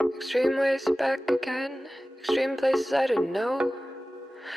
Extreme ways back again, extreme places I didn't know.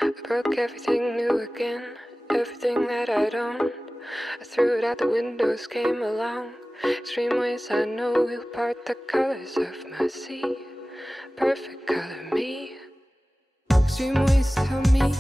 I broke everything new again, everything that I'd owned. I threw it out the windows, came along. Extreme ways I know will part the colors of my sea. Perfect color me. Extreme ways help me,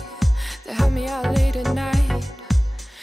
they help me out late at night.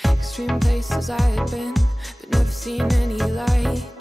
Extreme places I had been, but never seen any light.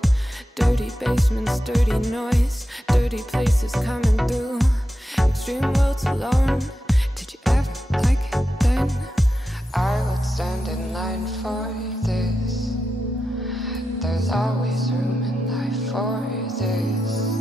Dirty basements, dirty noise, dirty places coming through. Extreme worlds alone. Did you ever like it then? I would stand in line for this. There's always room in life for this.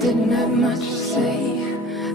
Didn't have much to say.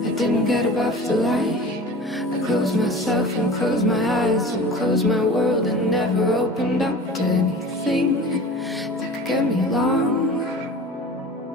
I didn't get above the light. I closed myself and closed my eyes and closed my world and never opened up to anything that could get me along.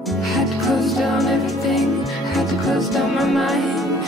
I had to close down everything. I had to close down my mind.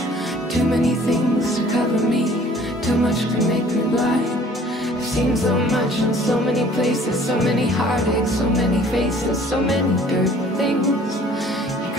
Too many things to cover me. Too much to make me blind. I've seen so much in so many places, so many heartaches, so many faces, so many dirty things.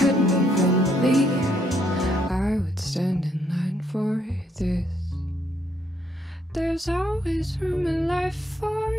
Couldn't even believe I would stand in line for this. There's always room in life for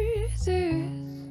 this.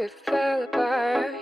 It fell apart.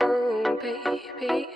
Oh, baby,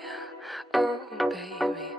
oh, baby,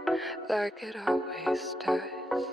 like it always does.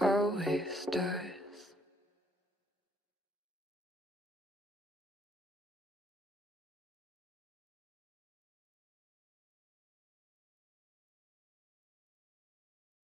Always does.